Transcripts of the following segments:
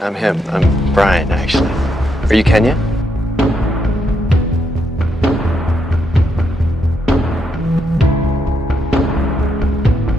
I'm him. I'm Brian, actually. Are you Kenya?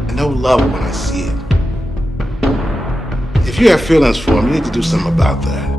I know love when I see it. If you have feelings for him, you need to do something about that.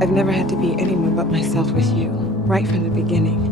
I've never had to be anyone but myself with you, right from the beginning.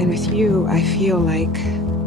And with you, I feel like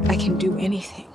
I can do anything.